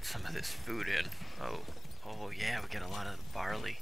get some of this food in. Oh, oh yeah, we get a lot of barley.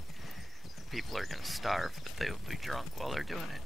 People are gonna starve, but they will be drunk while they're doing it.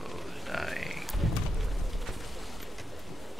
oh, dying.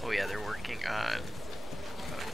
Oh yeah, they're working on uh,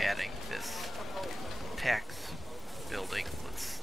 adding this tax building. Let's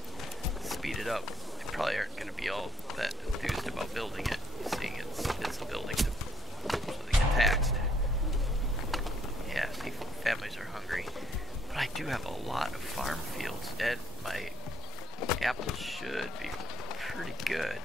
speed it up. They probably aren't going to be all that enthused about building it, seeing it's, it's a building to, so they get taxed. Yeah, see, families are hungry. But I do have a lot of farm fields, and my apples should be pretty good.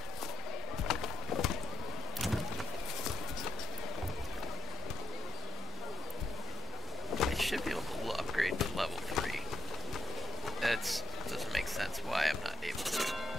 I should be able to upgrade to level 3. That doesn't make sense why I'm not able to.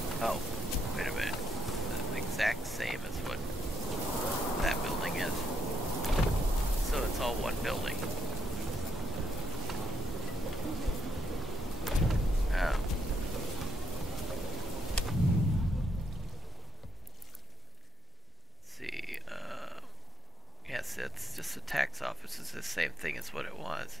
Just the tax office. is the same thing as what it was.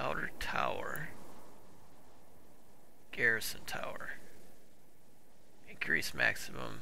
Outer Tower. Garrison Tower. Increase maximum.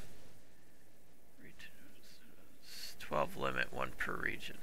12 limit, one per region.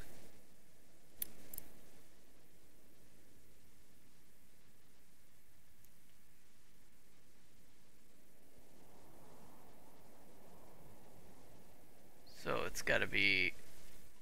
So it's got to be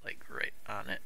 like right on it.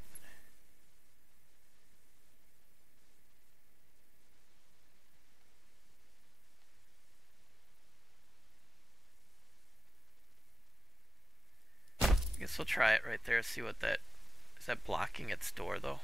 I guess we'll try it right there, see what that is that blocking its door though.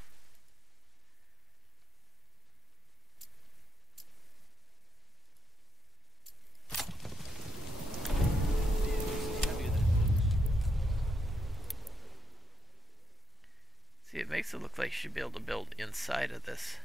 See, it makes it look like you should be able to build inside of this.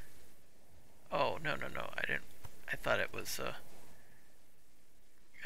Oh, no, no, no, I didn't, I thought it was, uh,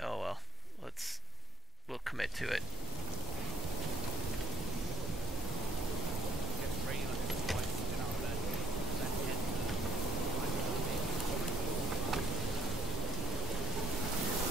oh well, let's, we'll commit to it.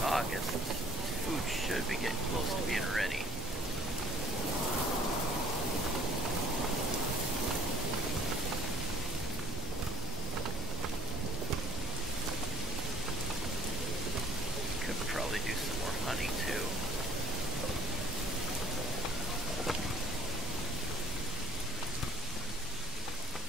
August, food should be getting close to being ready. Could probably do some more honey too.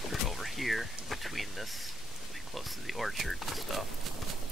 Put it over here between this, close to the orchard and stuff.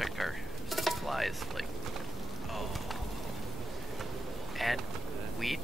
check our supplies, like, oh, and wheat.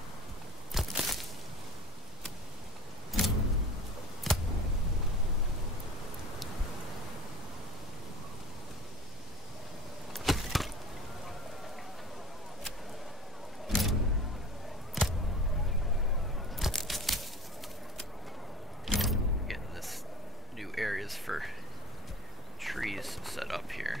trees set up here.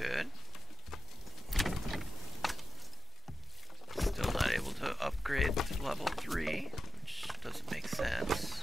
good. Still not able to upgrade to level 3, which doesn't make sense.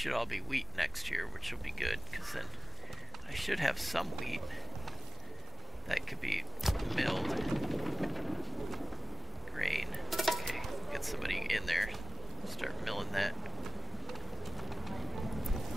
should all be wheat next year, which will be good, because then I should have some wheat that could be milled. Grain. Okay, get somebody in there. Start milling that.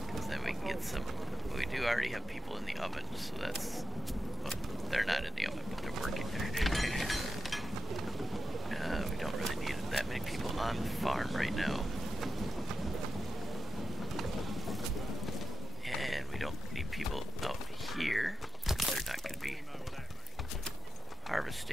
Because then we can get some... We do already have people in the oven, so that's... Well, they're not in the oven, but they're working there.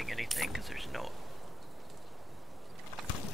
harvesting anything because there's no,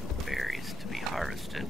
no berries to be harvested.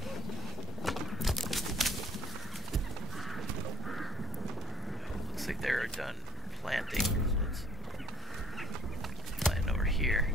Looks like they're done planting. So let's plant over here.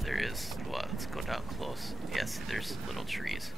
there is, well, let's go down close. Yes, there's little trees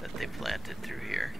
that they planted through here.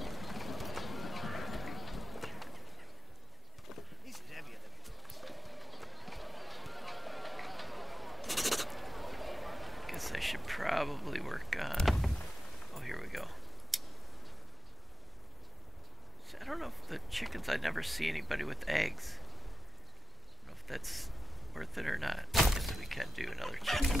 that, because we can do another chicken.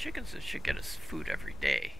chickens should get us food every day.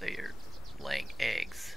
They are laying eggs.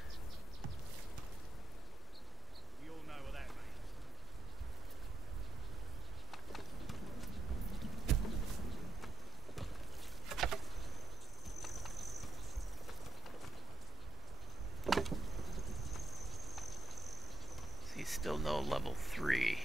See, still no level 3.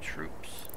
troops.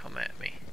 come at me.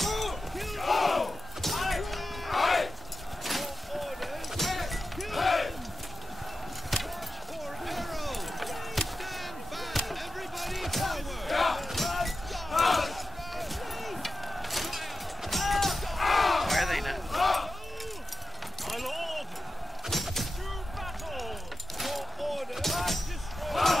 Forward!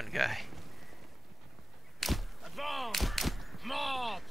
One guy. Advance! March!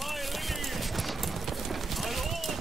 Fire! My lead! My lord!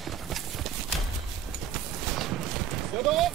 Set up!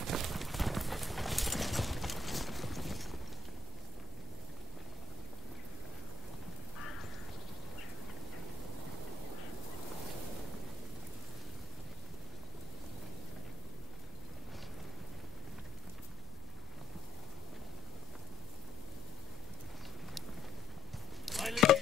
My lead!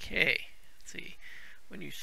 Okay, let's see.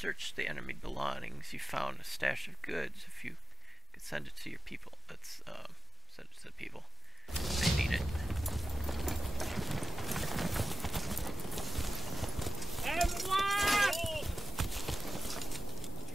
When you search the enemy belongings, you found a stash of goods. If you could send it to your people, let's um, send it to the people. They need it.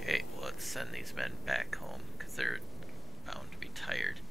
Okay, well, let's send these men back home because they're bound to be tired.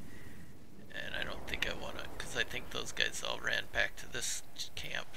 And I don't think I want to, because I think those guys all ran back to this camp.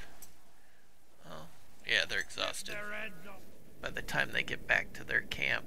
Oh, yeah, they're exhausted. By the time they get back to their camp,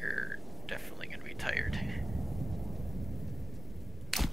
they're definitely going to be tired.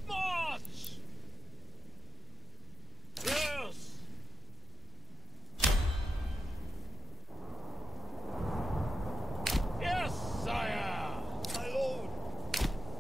March! Yes! Yes, sire! My lord!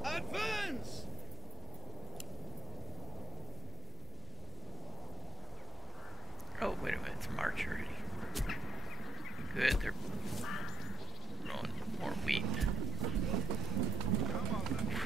Advance! Oh, wait a minute, it's March already. Good, they're growing more wheat.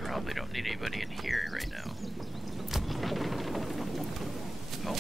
Probably don't need anybody in here right now. Oh,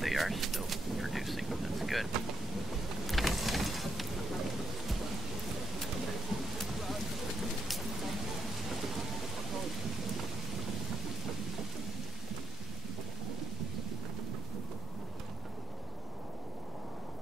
they are still producing. That's good.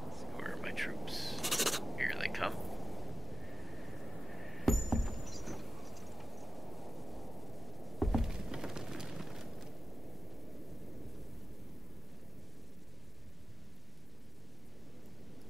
Let's see, Where are my troops? Here they come.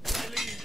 My lead!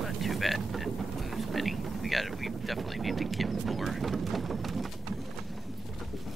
Not too bad. Didn't lose many. We got it. We definitely need to get more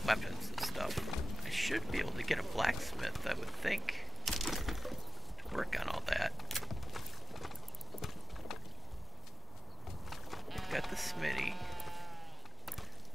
weapons and stuff. I should be able to get a blacksmith, I would think, to work on all that. Got the smithy.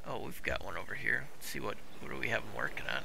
Oh, we've got one over here. Let's see what what do we have working on.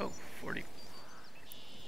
Oh, 40.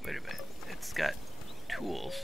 Wait a minute. It's got tools.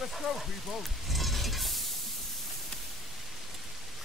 won't.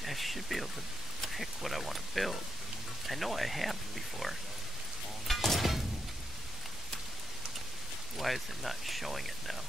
I should be able to pick what I want to build. I know I have before. Why is it not showing it now?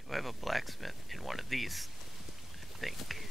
Do I have a blacksmith in one of these? I think.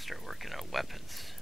Start working on weapons.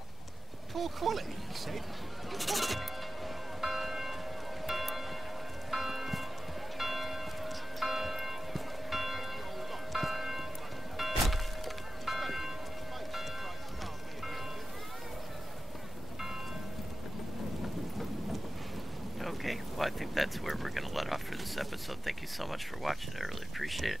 Okay, well I think that's where we're going to let off for this episode. Thank you so much for watching. I really appreciate it.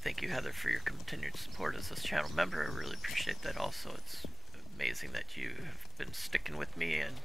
Thank you, Heather, for your continued support as this channel member. I really appreciate that also. It's amazing that you have been sticking with me and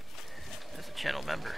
as a channel member.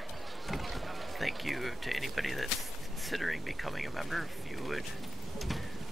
Thank you to anybody that's considering becoming a member. If you would,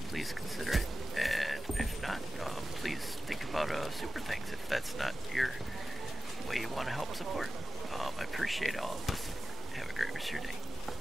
please consider it. And if not, um, please think about uh, Super Thanks if that's not your way you want to help support. Um, I appreciate all of the support. Have a great rest of your day.